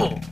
oh.